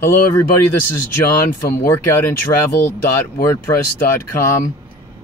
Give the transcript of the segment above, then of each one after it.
Hello, everybody. This is John from workoutandtravel.wordpress.com.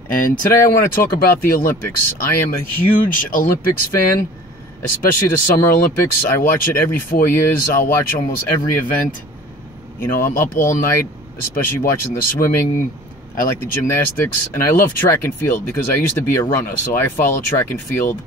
And today I want to talk about the Olympics. I am a huge Olympics fan, especially the Summer Olympics. I watch it every four years. I'll watch almost every event. You know, I'm up all night, especially watching the swimming. I like the gymnastics. And I love track and field because I used to be a runner. So I follow track and field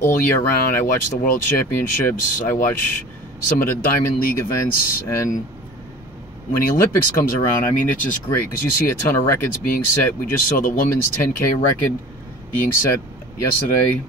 all year round. I watch the World Championships. I watch some of the Diamond League events. And when the Olympics comes around, I mean, it's just great because you see a ton of records being set. We just saw the women's 10K record being set yesterday,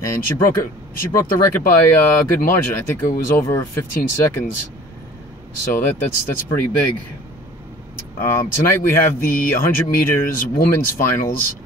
and she broke it. She broke the record by a good margin. I think it was over 15 seconds. So that that's that's pretty big. Um, tonight we have the 100 meters women's finals,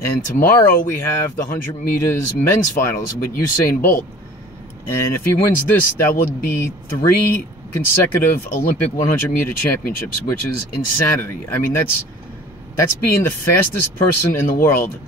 and tomorrow we have the 100 meters men's finals with Usain Bolt. And if he wins this, that would be three consecutive Olympic 100 meter championships, which is insanity. I mean, that's that's being the fastest person in the world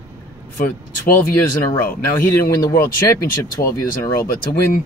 for 12 years in a row. Now, he didn't win the world championship 12 years in a row, but to win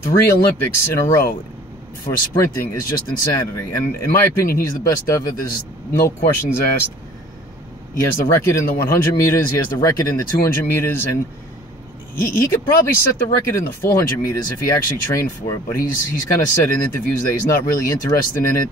three Olympics in a row for sprinting is just insanity. And in my opinion, he's the best ever. There's no questions asked. He has the record in the 100 meters, he has the record in the 200 meters, and he, he could probably set the record in the 400 meters if he actually trained for it, but he's he's kind of said in interviews that he's not really interested in it.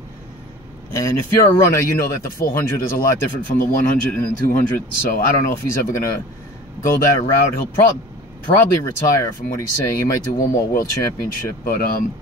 And if you're a runner, you know that the 400 is a lot different from the 100 and the 200. So I don't know if he's ever gonna go that route. He'll prob probably retire from what he's saying. He might do one more world championship, but um,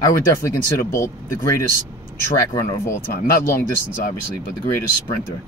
I would definitely consider Bolt the greatest track runner of all time. Not long distance, obviously, but the greatest sprinter.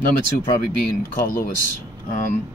Number two probably being Carl Lewis. Um,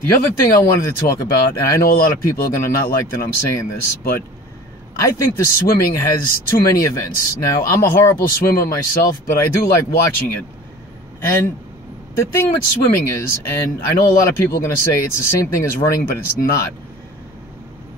the other thing I wanted to talk about, and I know a lot of people are going to not like that I'm saying this, but I think the swimming has too many events. Now, I'm a horrible swimmer myself, but I do like watching it. And the thing with swimming is, and I know a lot of people are going to say it's the same thing as running, but it's not.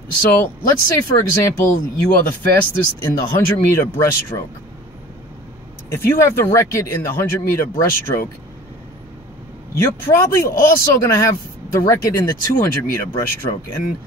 So, let's say, for example, you are the fastest in the 100 meter breaststroke. If you have the record in the 100 meter breaststroke, you're probably also going to have the record in the 200 meter breaststroke. And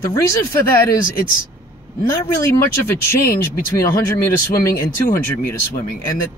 the reason for that is it's not really much of a change between 100 meter swimming and 200 meter swimming. And that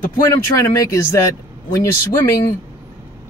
the point I'm trying to make is that when you're swimming,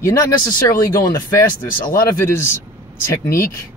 you're not necessarily going the fastest. A lot of it is technique.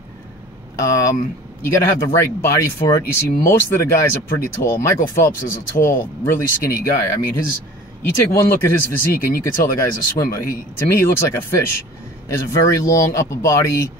Um, you got to have the right body for it. You see, most of the guys are pretty tall. Michael Phelps is a tall, really skinny guy. I mean, his you take one look at his physique and you could tell the guy's a swimmer. He to me he looks like a fish has a very long upper body,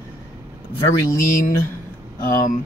very lean. Um,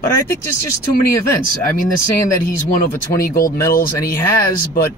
but I think there's just too many events. I mean, they're saying that he's won over 20 gold medals, and he has, but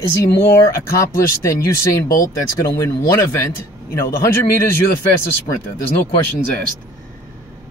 is he more accomplished than Usain Bolt that's going to win one event? You know, the 100 meters, you're the fastest sprinter. There's no questions asked.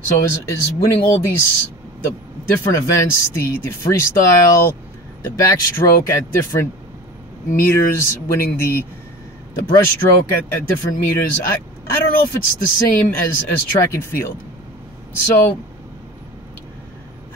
So is, is winning all these the different events, the, the freestyle, the backstroke at different meters, winning the the breaststroke at, at different meters. I, I don't know if it's the same as, as track and field. So,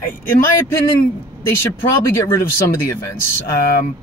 I, in my opinion, they should probably get rid of some of the events. Um,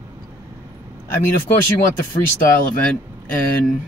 I mean, of course, you want the freestyle event, and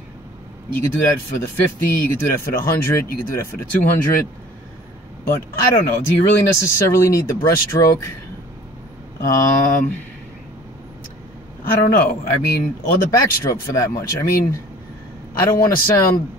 you could do that for the 50, you could do that for the 100, you could do that for the 200. But I don't know. Do you really necessarily need the breaststroke? Um, I don't know. I mean, or the backstroke for that much. I mean, I don't want to sound,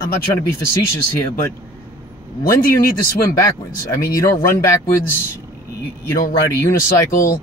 I'm not trying to be facetious here, but when do you need to swim backwards? I mean, you don't run backwards, you, you don't ride a unicycle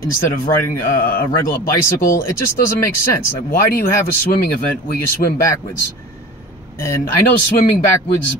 instead of riding a, a regular bicycle. It just doesn't make sense. Like, why do you have a swimming event where you swim backwards? And I know swimming backwards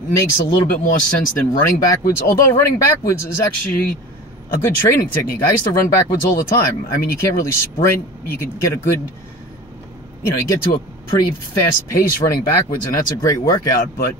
makes a little bit more sense than running backwards, although running backwards is actually a good training technique. I used to run backwards all the time. I mean, you can't really sprint. You can get a good, you know, you get to a pretty fast pace running backwards, and that's a great workout. But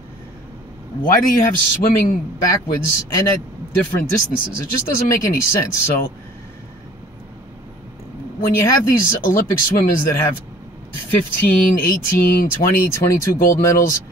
why do you have swimming backwards and at different distances? It just doesn't make any sense. So when you have these Olympic swimmers that have 15, 18, 20, 22 gold medals,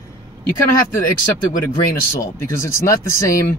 you kind of have to accept it with a grain of salt because it's not the same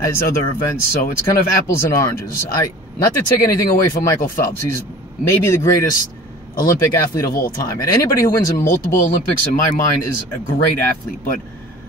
as other events, so it's kind of apples and oranges. I not to take anything away from Michael Phelps. He's maybe the greatest Olympic athlete of all time. And anybody who wins in multiple Olympics in my mind is a great athlete, but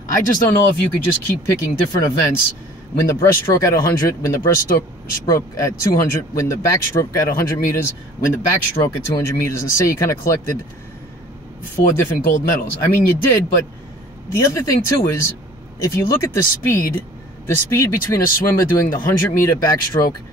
I just don't know if you could just keep picking different events. Win the breaststroke at 100, win the breaststroke at 200, win the backstroke at 100 meters, win the backstroke at 200 meters, and say you kind of collected four different gold medals. I mean, you did, but the other thing too is if you look at the speed, the speed between a swimmer doing the 100 meter backstroke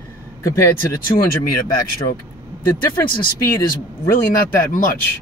compared to the 200 meter backstroke, the difference in speed is really not that much.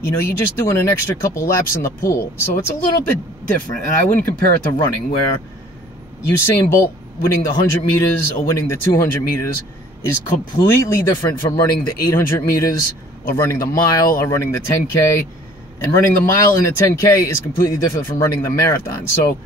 You know, you're just doing an extra couple laps in the pool. So it's a little bit different. And I wouldn't compare it to running, where Usain Bolt winning the 100 meters or winning the 200 meters is completely different from running the 800 meters or running the mile or running the 10K. And running the mile in the 10K is completely different from running the marathon. So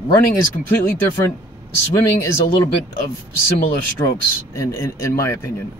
running is completely different. Swimming is a little bit of similar strokes, in, in, in my opinion.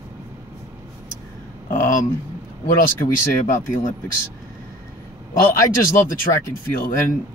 Um, what else could we say about the Olympics? Well, I just love the track and field. And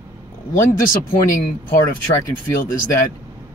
one disappointing part of track and field is that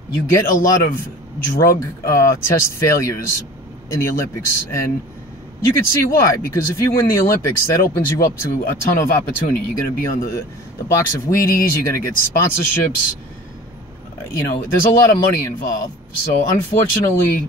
you get a lot of drug uh, test failures in the Olympics. And you could see why, because if you win the Olympics, that opens you up to a ton of opportunity. You're going to be on the, the box of Wheaties, you're going to get sponsorships. You know, there's a lot of money involved. So, unfortunately,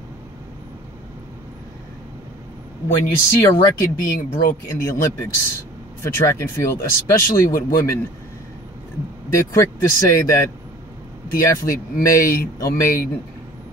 when you see a record being broke in the Olympics for track and field, especially with women, they're quick to say that the athlete may or may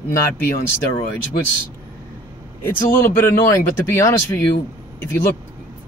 not be on steroids, which it's a little bit annoying, but to be honest with you, if you look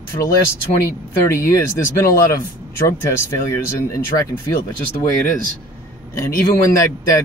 for the last 20, 30 years, there's been a lot of drug test failures in, in track and field. That's just the way it is. And even when that, that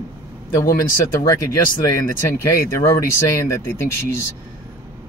the woman set the record yesterday in the 10K, they're already saying that they think she's,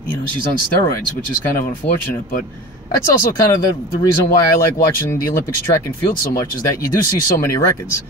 you know, she's on steroids, which is kind of unfortunate. But that's also kind of the, the reason why I like watching the Olympics track and field so much is that you do see so many records.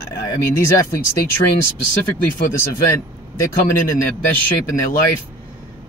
I, I mean, these athletes, they train specifically for this event. They're coming in in their best shape in their life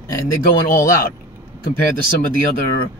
and they're going all out compared to some of the other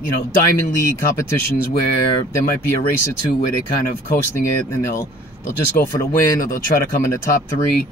you know diamond league competitions where there might be a race or two where they're kind of coasting it and they'll they'll just go for the win or they'll try to come in the top three.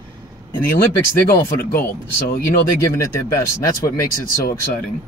In the olympics they're going for the gold. So you know they're giving it their best. And that's what makes it so exciting.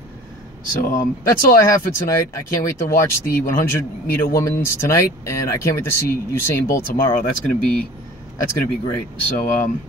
So um, that's all i have for tonight. I can't wait to watch the 100 meter women's tonight. And i can't wait to see usain bolt tomorrow. That's going to be that's going to be great. So um,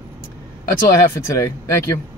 that's all i have for today. Thank you